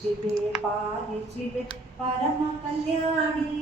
ಶಿವೆ ಪಾಲಿಸಿವೆ ಪರಮ ಕಲ್ಯಾಣಿ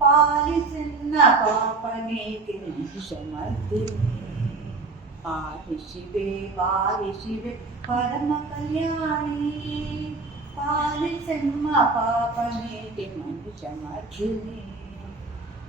ಪಾಲಿಸನ್ನ ಪಾಪನೇತಿ ಸಮರ್ದಿನಿ ಪಾಲಿಸಿವೆ ಪಾಲಿಸಿವೆ ಪರಮ ಕಲ್ಯಾಣಿ ಪಾಲಿಸಮ್ಮ ಪಾಪನೇತಿ ಮನುಷ್ಯಮರ್ದಿನಿ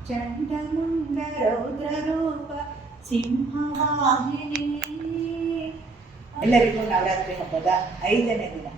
ಚಂಡಮುಂಡ ರೌದ್ರರೂಪ ಸಿಂಹವಾಹಿನಿ ಎಲ್ಲರಿಗೂ ನವರಾತ್ರಿ ಹಬ್ಬದ ಐದನೇ ದಿನ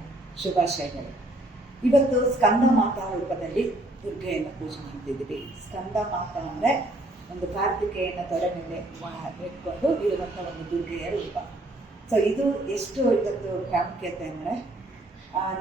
ಶುಭಾಶಯಗಳು. ಇವತ್ತು ಸ್ಕಂದ ಮಾತಾ ರೂಪದಲ್ಲಿ ದುರ್ಗೆಯನ್ನು ಪೂಜೆ ಮಾಡ್ತಿದ್ದೀವಿ. ಸ್ಕಂದ ಮಾತಾ ಅಂದರೆ ಒಂದು ಕಾರ್ತಿಕೆಯನ್ನು ತೊಡೆ ಮೇಲೆ ಇಟ್ಕೊಂಡು ಇರುವಂಥ ಒಂದು ದುರ್ಗೆಯ ರೂಪ. ಸೊ ಇದು ಎಷ್ಟು ಇವತ್ತು ಪ್ರಾಮುಖ್ಯತೆ ಅಂದರೆ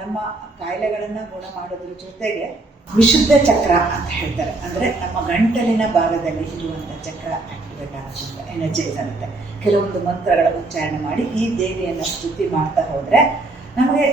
ನಮ್ಮ ಕಾಯಿಲೆಗಳನ್ನು ಗುಣ ಮಾಡೋದ್ರ ಜೊತೆಗೆ ವಿಶುದ್ಧ ಚಕ್ರ ಅಂತ ಹೇಳ್ತಾರೆ. ಅಂದರೆ ನಮ್ಮ ಗಂಟಲಿನ ಭಾಗದಲ್ಲಿ ಇರುವಂಥ ಚಕ್ರ ಆಕ್ಟಿವೇಟ್ ಆಗುತ್ತೆ ಎನರ್ಜೈಸ್ ಆಗುತ್ತೆ ಕೆಲವೊಂದು ಮಂತ್ರಗಳ ಉಚ್ಚಾರಣೆ ಮಾಡಿ ಈ ದೇವಿಯನ್ನು ಸ್ತುತಿ ಮಾಡ್ತಾ ಹೋದರೆ ನಮಗೆ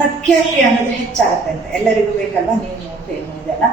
ಪ್ರಖ್ಯಾತಿ ಅನ್ನೋದು ಹೆಚ್ಚಾಗುತ್ತೆ ಅಂತ. ಎಲ್ಲರಿಗೂ ಬೇಕಲ್ವ? ನೀನು ಫೇಮು ಇದೆಲ್ಲ.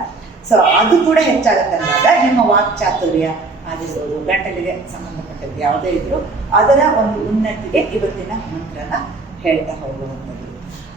ಸೊ ಅದು ಕೂಡ ಹೆಚ್ಚಾಗುತ್ತೆ ಅಂದಾಗ ನಿಮ್ಮ ವಾಕ್ ವಾಕ್ಚಾತುರ್ಯ ಆಗಿರ್ಬೋದು, ಗಂಟಲಿಗೆ ಸಂಬಂಧಪಟ್ಟದ್ದು ಯಾವುದೇ ಇದ್ರು ಅದರ ಒಂದು ಉನ್ನತಿಗೆ ಇವತ್ತಿನ ಮಂತ್ರನ ಹೇಳ್ತಾ ಹೋಗುವಂಥದ್ದು.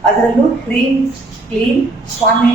ಅದರಲ್ಲೂ ಕ್ಲೀನ್ ಕ್ಲೀನ್ ಸ್ವಾಮಿ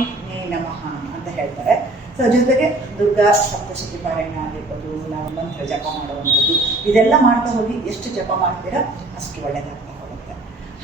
ನಮಃ ಅಂತ ಹೇಳ್ತಾರೆ. ಸೊ ಜೊತೆಗೆ ದುರ್ಗಾ ಸಪ್ತಶತಿ ಪಾರಾಯಣ ಆಗಿರ್ಬೋದು, ನಾವು ಮಂತ್ರ ಜಪ ಮಾಡುವಂಥದ್ದು, ಇದೆಲ್ಲ ಮಾಡ್ತಾ ಹೋಗಿ ಎಷ್ಟು ಜಪ ಮಾಡ್ತೀರಾ, ಅಷ್ಟು ಒಳ್ಳೆಯದಾಗ್ತಾ ಹೋಗುತ್ತೆ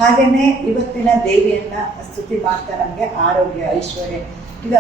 ಹಾಗೆಯೇ ಇವತ್ತಿನ ದೇವಿಯನ್ನ ಸ್ತುತಿ ಮಾಡ್ತಾ ನಮಗೆ ಆರೋಗ್ಯ, ಐಶ್ವರ್ಯ, ಈಗ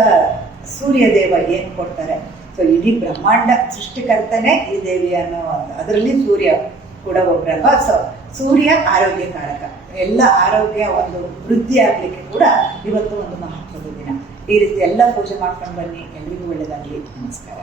ಸೂರ್ಯ ದೇವ ಏನು ಕೊಡ್ತಾರೆ? ಸೊ ಇಡೀ ಬ್ರಹ್ಮಾಂಡ ಸೃಷ್ಟಿಕರ್ತನೇ ಈ ದೇವಿ ಅನ್ನೋ ಅದರಲ್ಲಿ ಸೂರ್ಯ ಕೂಡ ಒಬ್ಬರಲ್ವಾ ಸೊ ಸೂರ್ಯ ಆರೋಗ್ಯಕಾರಕ. ಎಲ್ಲ ಆರೋಗ್ಯ ಒಂದು ವೃದ್ಧಿ ಆಗ್ಲಿಕ್ಕೆ ಕೂಡ ಇವತ್ತು ಒಂದು ಮಹತ್ವದ ದಿನ. ಈ ರೀತಿ ಎಲ್ಲ ಪೂಜೆ ಮಾಡ್ಕೊಂಡು ಬನ್ನಿ. ಎಲ್ರಿಗೂ ಒಳ್ಳೆಯದಾಗಲಿ ನಮಸ್ಕಾರ.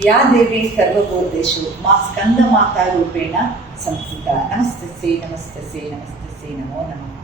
या देवी सर्वभूतेषु मा स्कन्दमाता रूपेण संस्थिता। नमस्तस्यै नमस्तस्यै नमस्तस्यै नमो नमः।